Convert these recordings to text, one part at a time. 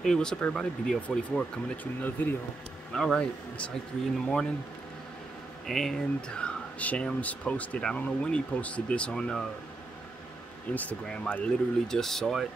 Hey, what's up everybody? BDF44 coming at you with another video. Alright, it's like 3 in the morning. And Shams posted, I don't know when he posted this on uh, Instagram. I literally just saw it.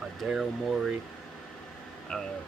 Uh, Daryl Morey uh,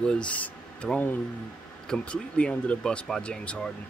was thrown completely under the bus by James Harden.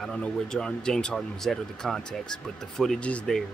I don't know where John, James Harden was at or the context, but the footage is there.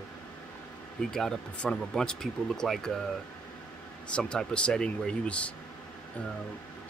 He got up in front of a bunch of people, looked like uh, some type of setting where he was uh,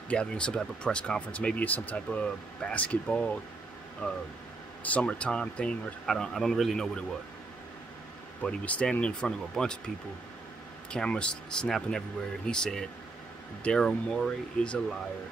gathering some type of press conference. Maybe some type of basketball uh, summertime thing, or I don't I don't really know what it was. But he was standing in front of a bunch of people, cameras snapping everywhere, and he said, "Daryl Morey is a liar,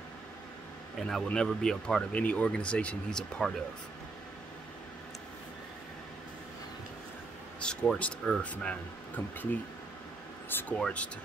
and I will never be a part of any organization he's a part of." Scorched earth, man. Complete scorched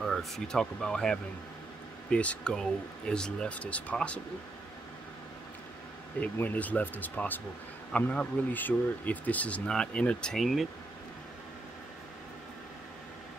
earth. You talk about having this go as left as possible. It went as left as possible. I'm not really sure if this is not entertainment.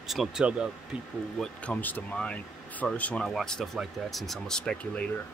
Just gonna tell the people what comes to mind first when I watch stuff like that, since I'm a speculator,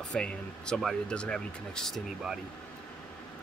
a fan, somebody that doesn't have any connections to anybody.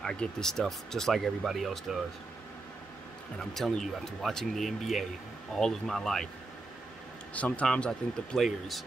I get this stuff just like everybody else does. And I'm telling you, after watching the NBA all of my life, sometimes I think the players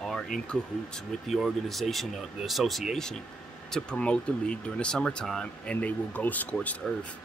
are in cahoots with the organization of the association to promote the league during the summertime and they will go scorched earth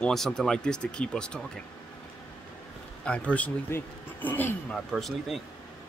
on something like this to keep us talking. I personally think I personally think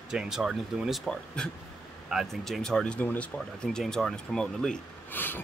James Harden is doing his part. I think James Harden is doing his part. I think James Harden is promoting the league.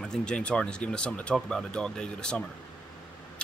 I think James Harden is giving us something to talk about the dog days of the summer.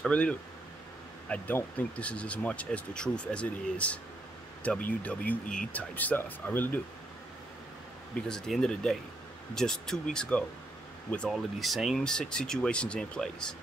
I really do. I don't think this is as much as the truth as it is WWE type stuff. I really do. Because at the end of the day, just two weeks ago, with all of these same situations in place,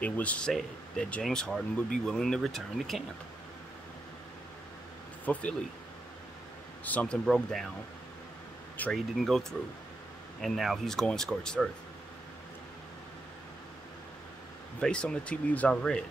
it was said that James Harden would be willing to return to camp for Philly. Something broke down, trade didn't go through, and now he's going scorched earth. Based on the tea leaves I read,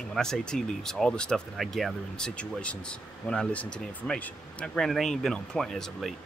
and when I say tea leaves, all the stuff that I gather in situations when I listen to the information. Now, granted, I ain't been on point as of late.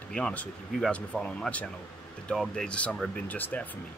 To be honest with you, if you guys been following my channel, the dog days of summer have been just that for me.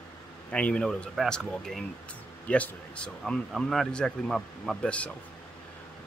I didn't even know there was a basketball game yesterday, so I'm I'm not exactly my my best self.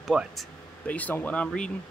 But based on what I'm reading,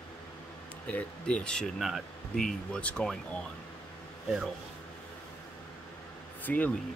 it this should not be what's going on at all. Philly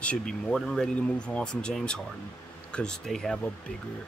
should be more than ready to move on from James Harden because they have a bigger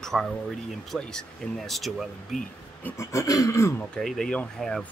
priority in place, and that's Joel Embiid. okay, they don't have,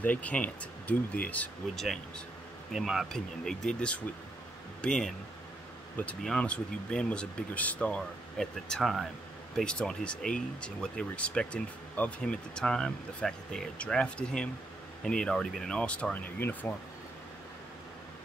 they can't do this with James, in my opinion. They did this with Ben, but to be honest with you, Ben was a bigger star at the time based on his age and what they were expecting of him at the time, the fact that they had drafted him and he had already been an all star in their uniform.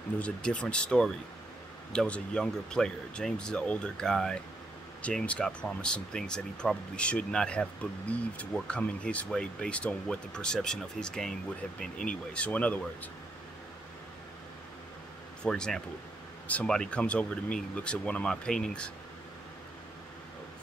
It was a different story that was a younger player. James is an older guy. James got promised some things that he probably should not have believed were coming his way based on what the perception of his game would have been anyway. So, in other words, for example, somebody comes over to me, looks at one of my paintings,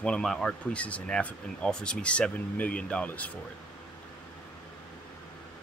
one of my art pieces, and, and offers me $7 million for it.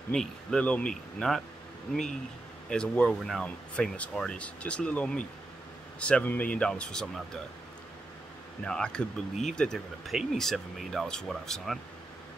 Me, little old me, not me as a world renowned famous artist, just little old me seven million dollars for something I've done. Now I could believe that they're going to pay me seven million dollars for what I've signed.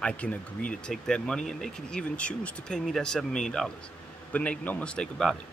I can agree to take that money, and they can even choose to pay me that seven million dollars. But make no mistake about it,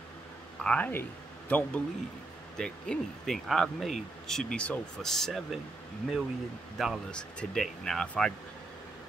I don't believe that anything I've made should be sold for seven million dollars today. Now, if I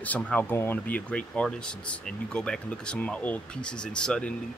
somehow go on to be a great artist, and, and you go back and look at some of my old pieces, and suddenly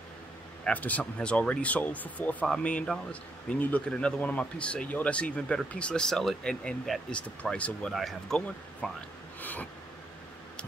after something has already sold for four or five million dollars, then you look at another one of my pieces, say, yo, that's even better piece, let's sell it, and and that is the price of what I have going. Fine,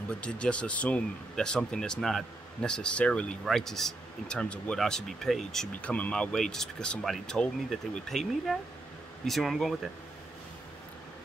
but to just assume that something that's not necessarily righteous in terms of what I should be paid should be coming my way just because somebody told me that they would pay me that. You see where I'm going with that?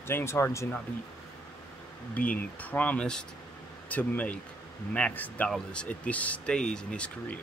James Harden should not be being promised to make max dollars at this stage in his career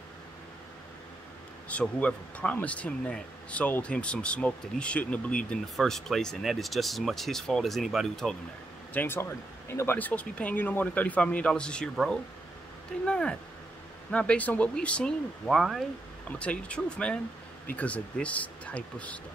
So whoever promised him that sold him some smoke that he shouldn't have believed in the first place, and that is just as much his fault as anybody who told him that. James Harden, ain't nobody supposed to be paying you no more than $35 million this year, bro. They not. Not based on what we've seen. Why? I'm gonna tell you the truth, man. Because of this type of stuff.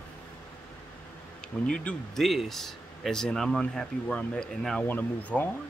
When you do this, as in I'm unhappy where I'm at and now I want to move on,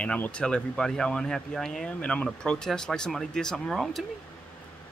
and I'm gonna tell everybody how unhappy I am, and I'm gonna protest like somebody did something wrong to me.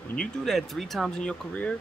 When you do that three times in your career,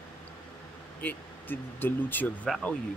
it dilutes your value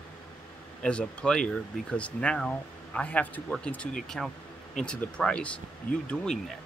as a player because now I have to work into the account into the price you doing that.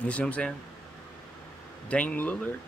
You see what I'm saying? Dame Lillard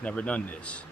never done this.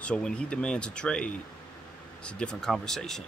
So when he demands a trade, it's a different conversation.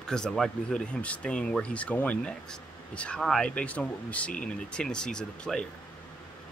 Because the likelihood of him staying where he's going next is high based on what we've seen and the tendencies of the player.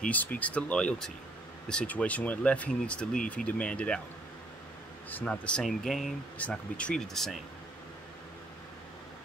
He speaks to loyalty. The situation went left, he needs to leave, he demanded out. It's not the same game, it's not going to be treated the same.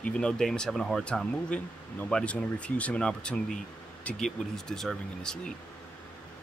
Even though Dame is having a hard time moving, nobody's going to refuse him an opportunity to get what he's deserving in this league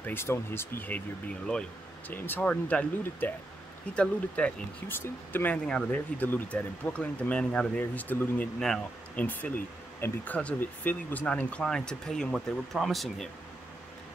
based on his behavior being loyal. James Harden diluted that. He diluted that in Houston, demanding out of there. He diluted that in Brooklyn, demanding out of there. He's diluting it now in Philly. And because of it, Philly was not inclined to pay him what they were promising him.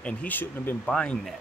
And he shouldn't have been buying that.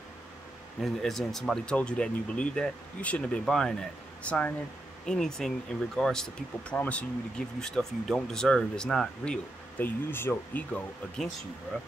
And as in somebody told you that and you believe that, you shouldn't have been buying that. Signing anything in regards to people promising you to give you stuff you don't deserve is not real. They use your ego against you, bruh.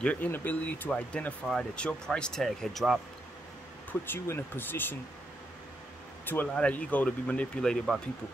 Your inability to identify that your price tag had dropped put you in a position to allow that ego to be manipulated by people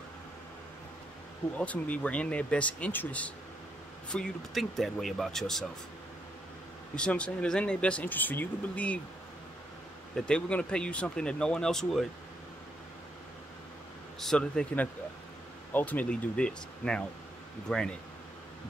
who ultimately were in their best interest for you to think that way about yourself. You see what I'm saying? It's in their best interest for you to believe that they were going to pay you something that no one else would so that they can uh, ultimately do this. Now, granted,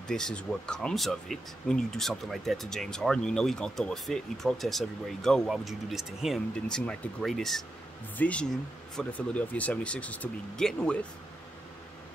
this is what comes of it. When you do something like that to James Harden, you know he's gonna throw a fit. He protests everywhere he go. Why would you do this to him? Didn't seem like the greatest vision for the Philadelphia 76ers to begin with.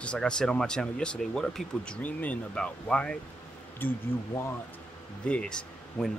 Just like I said on my channel yesterday, what are people dreaming about? Why do you want this? When,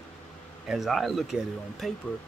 as I look at it on paper,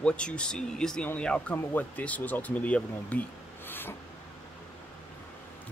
what you see is the only outcome of what this was ultimately ever going to be.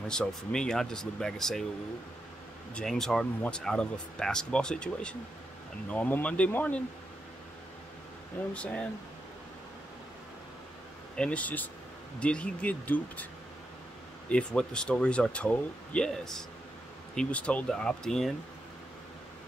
And so for me, I just look back and say, well, James Harden wants out of a basketball situation, a normal Monday morning. You know what I'm saying? And it's just, did he get duped? If what the stories are told, yes. He was told to opt in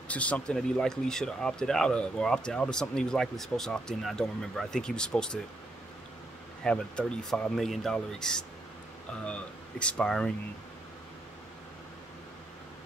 to something that he likely should have opted out of, or opted out of something he was likely supposed to opt in. I don't remember. I think he was supposed to have a $35 million ex, uh, expiring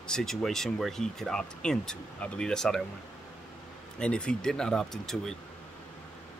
situation where he could opt into. I believe that's how that went. And if he did not opt into it,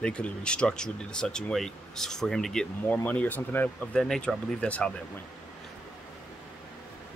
they could have restructured it in such a way for him to get more money or something of that nature. I believe that's how that went.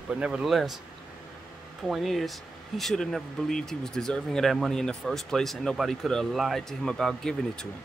But nevertheless, point is, he should have never believed he was deserving of that money in the first place, and nobody could have lied to him about giving it to him.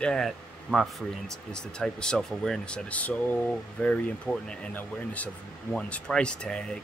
That, my friends, is the type of self awareness that is so very important, and awareness of one's price tag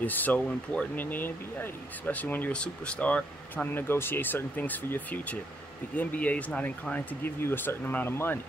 is so important in the NBA, especially when you're a superstar trying to negotiate certain things for your future. The NBA is not inclined to give you a certain amount of money.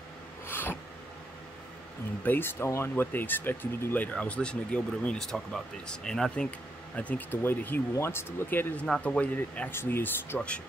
And based on what they expect you to do later. I was listening to Gilbert Arenas talk about this, and I think I think the way that he wants to look at it is not the way that it actually is structured.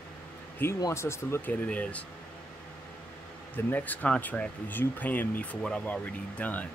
He wants us to look at it as the next contract is you paying me for what I've already done.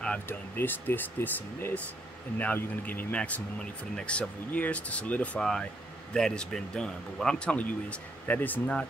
I've done this, this, this, and this and now you're going to give me maximum money for the next several years to solidify that it's been done. But what I'm telling you is that is not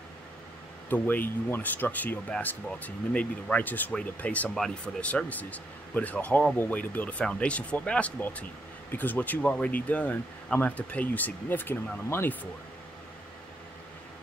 the way you want to structure your basketball team. It may be the righteous way to pay somebody for their services, but it's a horrible way to build a foundation for a basketball team because what you've already done, I'm to have to pay you significant amount of money for it.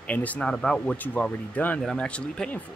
And it's not about what you've already done that I'm actually paying for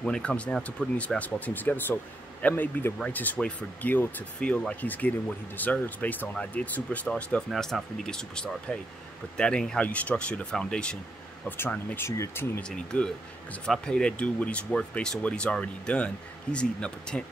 when it comes down to putting these basketball teams together. So that may be the righteous way for Gil to feel like he's getting what he deserves based on I did superstar stuff. Now it's time for me to get superstar pay. But that ain't how you structure the foundation of trying to make sure your team is any good. Because if I pay that dude what he's worth based on what he's already done, he's eating up a ten,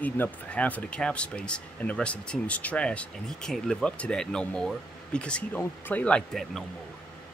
eating up half of the cap space, and the rest of the team is trash, and he can't live up to that no more because he don't play like that no more.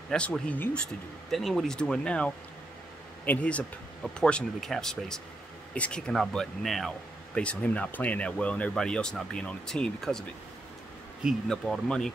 That's what he used to do. That ain't what he's doing now. And his a, a portion of the cap space is kicking our butt now, based on him not playing that well and everybody else not being on the team because of it. He eating up all the money.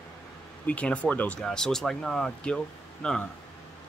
We can't afford those guys. So it's like, nah, Gil, nah,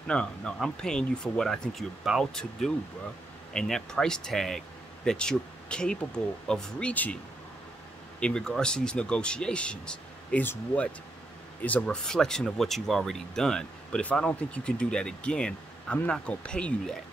no, no. I'm paying you for what I think you're about to do, bro. And that price tag that you're capable of reaching in regards to these negotiations is what is a reflection of what you've already done. But if I don't think you can do that again, I'm not going to pay you that.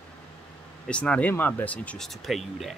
It's not in my best interest to pay you that.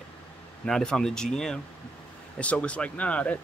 Not if I'm the GM. And so it's like, nah, that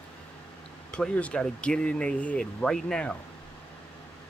players got to get it in their head right now.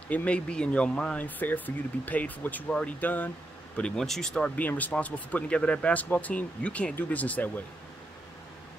It may be in your mind fair for you to be paid for what you've already done, but once you start being responsible for putting together that basketball team, you can't do business that way.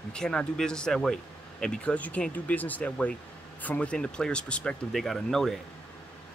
You cannot do business that way. And because you can't do business that way, from within the player's perspective, they got to know that.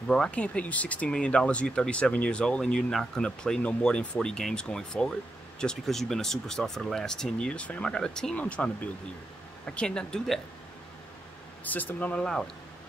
Bro, I can't pay you $16 million. You're 37 years old and you're not going to play no more than 40 games going forward just because you've been a superstar for the last 10 years, fam. I got a team I'm trying to build here. I can't not do that. System don't allow it.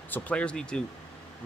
So players need to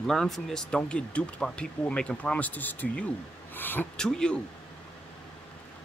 learn from this. Don't get duped by people who are making promises to you, to you,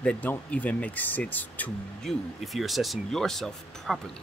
that don't even make sense to you if you're assessing yourself properly.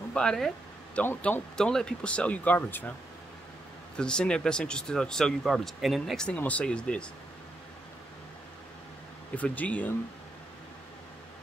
Don't buy that. Don't don't don't let people sell you garbage, fam. Because it's in their best interest to sell you garbage. And the next thing I'm gonna say is this: if a GM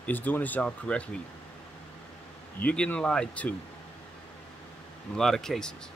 is doing his job correctly, you're getting lied to in a lot of cases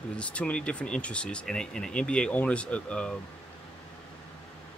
because there's too many different interests, and, and an NBA owner's uh, uh,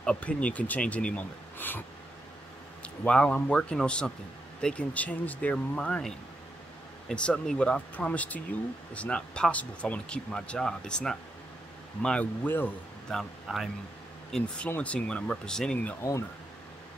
opinion can change any moment. While I'm working on something, they can change their mind. And suddenly, what I've promised to you is not possible if I want to keep my job. It's not my will that I'm influencing when I'm representing the owner.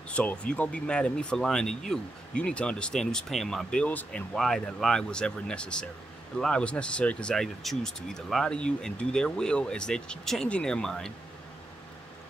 So if you're going to be mad at me for lying to you, you need to understand who's paying my bills and why that lie was ever necessary. The lie was necessary because I either choose to either lie to you and do their will as they keep changing their mind,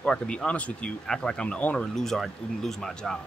or I could be honest with you, act like I'm the owner and lose our lose my job.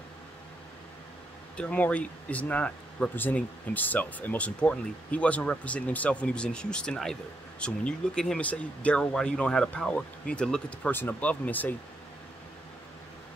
Daryl Morey is not representing himself, and most importantly, he wasn't representing himself when he was in Houston either. So when you look at him and say, Daryl, why do you don't have the power? You need to look at the person above him and say,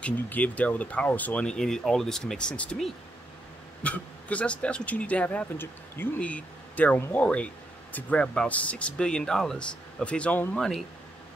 can you give Daryl the power so any, any, all of this can make sense to me? Because that's that's what you need to have happen. You need Daryl Morey to grab about $6 billion of his own money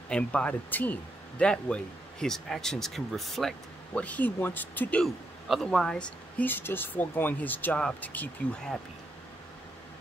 and buy the team. That way, his actions can reflect what he wants to do. Otherwise, he's just foregoing his job to keep you happy.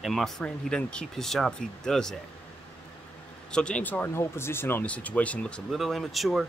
And my friend, he doesn't keep his job if he does that. So James Harden's whole position on this situation looks a little immature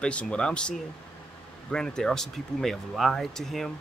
based on what I'm seeing. Granted, there are some people who may have lied to him,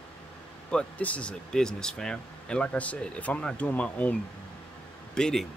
but this is a business, fam. And like I said, if I'm not doing my own bidding,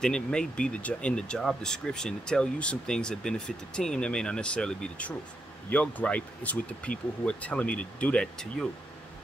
then it may be the jo- in the job description to tell you some things that benefit the team that may not necessarily be the truth. Your gripe is with the people who are telling me to do that to you.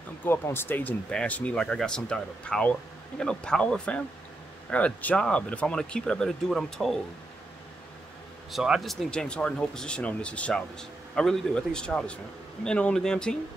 Don't go up on stage and bash me like I got some type of power. I ain't got no power, fam. I got a job, and if I want to keep it, I better do what I'm told. So I just think James Harden's whole position on this is childish. I really do. I think it's childish, man. The man on the damn team.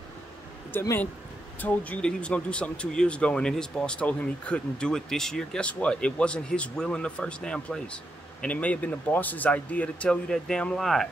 That man told you that he was going to do something two years ago and then his boss told him he couldn't do it this year, guess what? It wasn't his will in the first damn place. And it may have been the boss's idea to tell you that damn lie.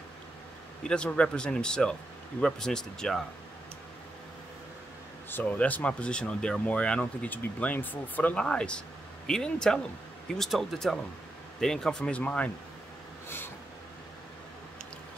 He doesn't represent himself, he represents the job. So that's my position on Daryl Morey. I don't think he should be blamed for, for the lies. He didn't tell him. He was told to tell him. They didn't come from his mind.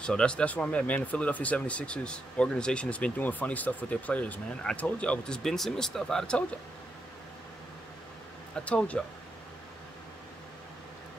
So that's that's where I'm at, man. The Philadelphia 76ers organization has been doing funny stuff with their players, man. I told y'all with this Ben Simmons stuff, I'd have told y'all. I told y'all.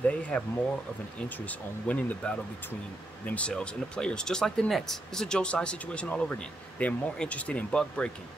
They have more of an interest on winning the battle between themselves and the players, just like the Nets. It's a Joe Tsai situation all over again. They're more interested in bug breaking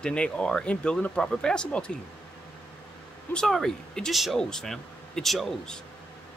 than they are in building a proper basketball team. I'm sorry. It just shows, fam. It shows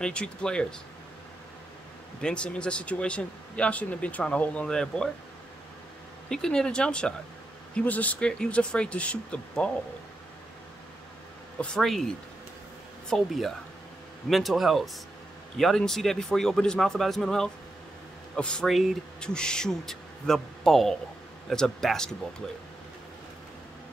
how you treat the players. Ben Simmons that situation, y'all shouldn't have been trying to hold on to that boy. He couldn't hit a jump shot. He was a scared, he was afraid to shoot the ball. Afraid. Phobia. Mental health. Y'all didn't see that before he opened his mouth about his mental health? Afraid to shoot the ball. That's a basketball player.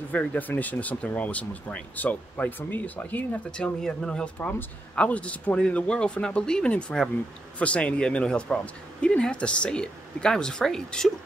The very definition of something wrong with someone's brain. So, like for me, it's like he didn't have to tell me he had mental health problems. I was disappointed in the world for not believing him for having for saying he had mental health problems. He didn't have to say it. The guy was afraid. Shoot.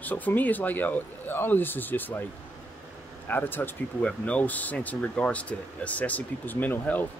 So for me, it's like yo, all of this is just like out of touch people who have no sense in regards to assessing people's mental health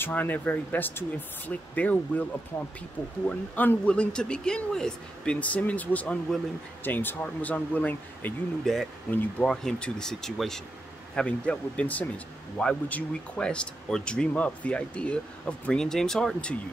trying their very best to inflict their will upon people who are unwilling to begin with. Ben Simmons was unwilling, James Harden was unwilling, and you knew that when you brought him to the situation. Having dealt with Ben Simmons, why would you request or dream up the idea of bringing James Harden to you?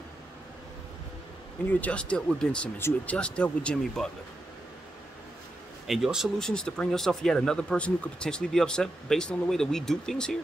When you had just dealt with Ben Simmons, you had just dealt with Jimmy Butler. And your solution is to bring yourself yet another person who could potentially be upset based on the way that we do things here?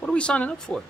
What are we signing up for?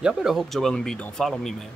Y'all better hope Joel Embiid don't follow me, man.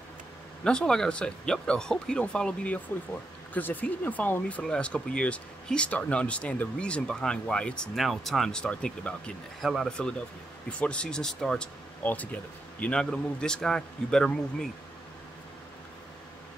that's all I gotta say. Y'all better hope he don't follow BDF44. Because if he's been following me for the last couple years, he's starting to understand the reason behind why it's now time to start thinking about getting the hell out of Philadelphia before the season starts altogether. You're not gonna move this guy, you better move me.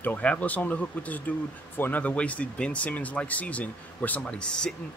Don't have us on the hook with this dude for another wasted Ben Simmons like season where somebody's sitting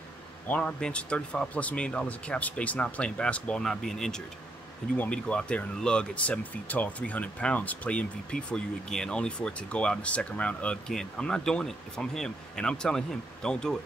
on our bench, 35 plus million dollars of cap space, not playing basketball, not being injured and you want me to go out there and lug at seven feet tall, 300 pounds, play MVP for you again, only for it to go out in the second round again. I'm not doing it if I'm him, and I'm telling him, don't do it.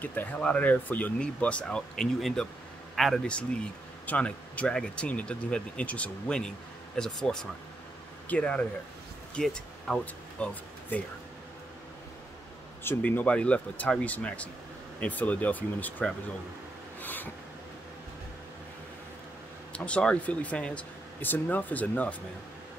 Get the hell out of there for your knee bust out, and you end up out of this league trying to drag a team that doesn't even have the interest of winning as a forefront. Get out of there. Get out of there. Shouldn't be nobody left but Tyrese Maxey in Philadelphia when this crap is over. I'm sorry, Philly fans. It's enough is enough, man.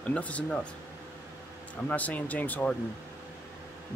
Enough is enough. I'm not saying James Harden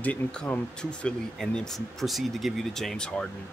didn't come to Philly and then proceed to give you the James Harden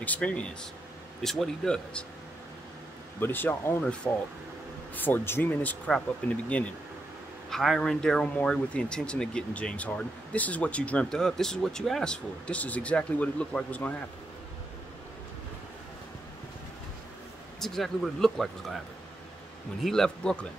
experience. It's what he does. But it's your owner's fault for dreaming this crap up in the beginning. Hiring Daryl Morey with the intention of getting James Harden. This is what you dreamt of. This is what you asked for. This is exactly what it looked like was going to happen. Exactly what it looked like was going to happen. When he left Brooklyn,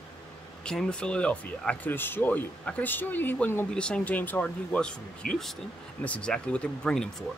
came to Philadelphia, I could assure you, I could assure you he wasn't going to be the same James Harden he was from Houston. And that's exactly what they were bringing him for.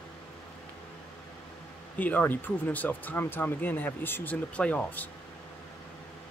He had already proven himself time and time again to have issues in the playoffs.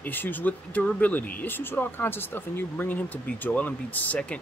Issues with durability, issues with all kinds of stuff, and you're bringing him to be Joel Embiid's second.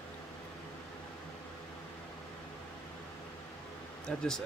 That just, uh,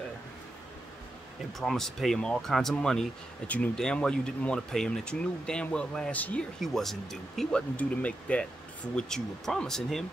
and promised to pay him all kinds of money that you knew damn well you didn't want to pay him, that you knew damn well last year he wasn't due. He wasn't due to make that for what you were promising him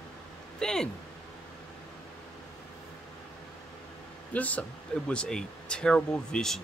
then. This it was a terrible vision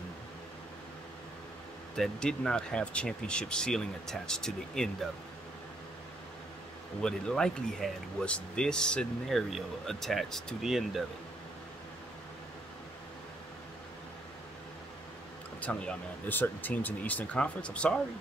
that did not have championship ceiling attached to the end of it. What it likely had was this scenario attached to the end of it. Telling y'all, man, there's certain teams in the Eastern Conference. I'm sorry.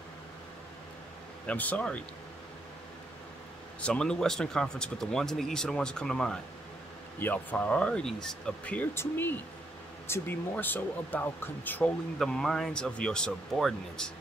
I'm sorry. Some in the Western Conference, but the ones in the East are the ones that come to mind. Y'all priorities appear to me to be more so about controlling the minds of your subordinates,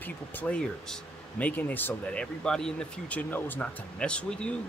people, players, making it so that everybody in the future knows not to mess with you.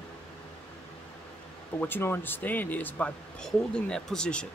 But what you don't understand is by holding that position,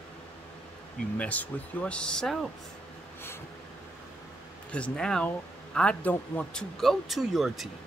you mess with yourself. Because now I don't want to go to your team.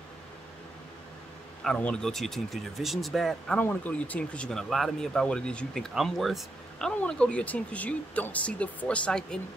I don't want to go to your team because your vision's bad. I don't want to go to your team because you're going to lie to me about what it is you think I'm worth. I don't want to go to your team because you don't see the foresight in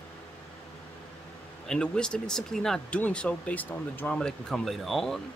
and the wisdom in simply not doing so based on the drama that can come later on.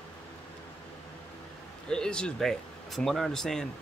It's just bad. From what I understand,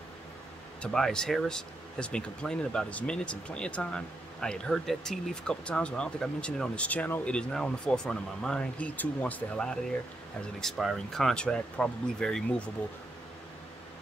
Tobias Harris has been complaining about his minutes and playing time I had heard that tea leaf a couple times, but I don't think I mentioned it on this channel. It is now on the forefront of my mind. He too wants the hell out of there, has an expiring contract, probably very movable.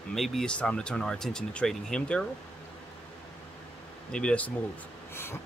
Maybe it's time to turn our attention to trading him, Daryl. Maybe that's the move.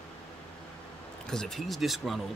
Because if he's disgruntled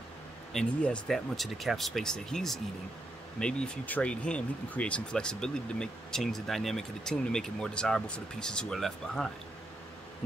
and he has that much of the cap space that he's eating, maybe if you trade him, he can create some flexibility to make change the dynamic of the team to make it more desirable for the pieces who are left behind.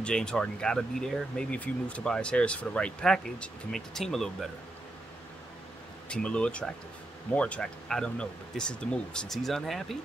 James Harden got to be there. Maybe if you move Tobias Harris for the right package, it can make the team a little better. Team a little attractive, more attractive. I don't know, but this is the move. Since he's unhappy,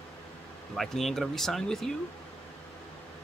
likely ain't gonna resign with you.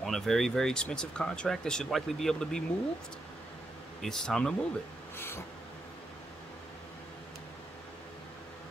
on a very, very expensive contract that should likely be able to be moved, it's time to move it.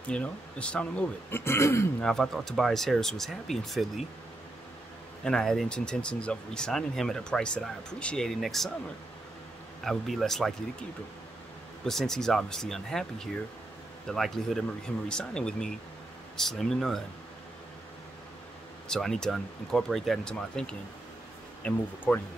You know, it's time to move it. now, if I thought Tobias Harris was happy in Philly, and I had intentions of re-signing him at a price that I appreciated next summer, I would be less likely to keep him. But since he's obviously unhappy here, the likelihood of him re-signing with me is slim to none. So I need to incorporate that into my thinking and move accordingly.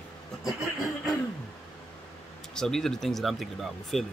so these are the things that I'm thinking about with Philly.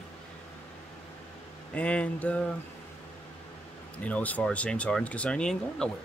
And uh, you know, as far as James Harden's concerned, he ain't going nowhere.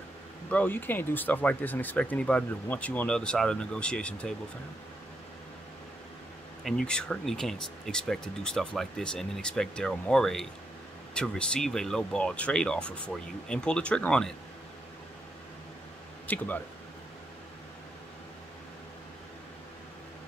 Bro, you can't do stuff like this and expect anybody to want you on the other side of the negotiation table, fam. And you certainly can't expect to do stuff like this and then expect Daryl Morey to receive a lowball trade offer for you and pull the trigger on it. Think about it.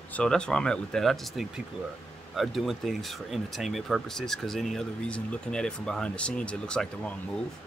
So that's where I'm at with that. I just think people are, are doing things for entertainment purposes because any other reason, looking at it from behind the scenes, it looks like the wrong move.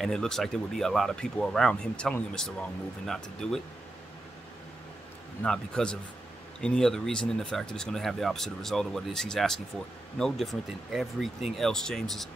And it looks like there would be a lot of people around him telling him it's the wrong move and not to do it. Not because of any other reason in the fact that it's going to have the opposite result of what it is he's asking for. No different than everything else James is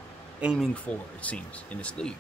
aiming for, it seems, in this league.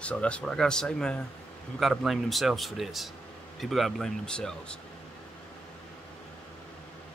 So that's what I got to say, man. People got to blame themselves for this. People got to blame themselves.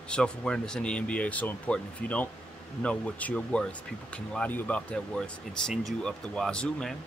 Self awareness in the NBA is so important. If you don't know what you're worth, people can lie to you about that worth and send you up the wazoo, man.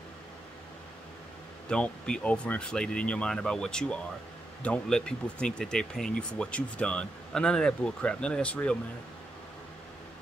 Don't be overinflated in your mind about what you are. Don't let people think that they're paying you for what you've done. None of that bull crap. None of that's real, man.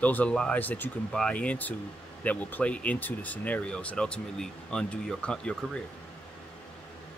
Those are lies that you can buy into that will play into the scenarios that ultimately undo your your career.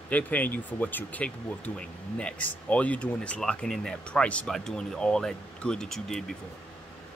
They're paying you for what you're capable of doing next. All you're doing is locking in that price by doing all that good that you did before.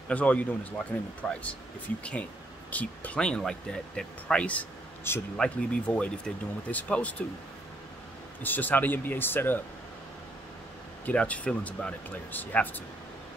That's all you're doing is locking in the price. If you can't keep playing like that, that price should likely be void if they're doing what they're supposed to. It's just how the NBA set up. Get out your feelings about it, players. You have to.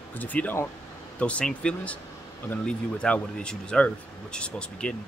Because if you don't, those same feelings are going to leave you without what it is you deserve, what you're supposed to be getting.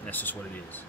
And that's just what it is.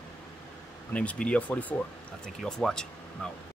My name is BDF44. I thank you all for watching. Out.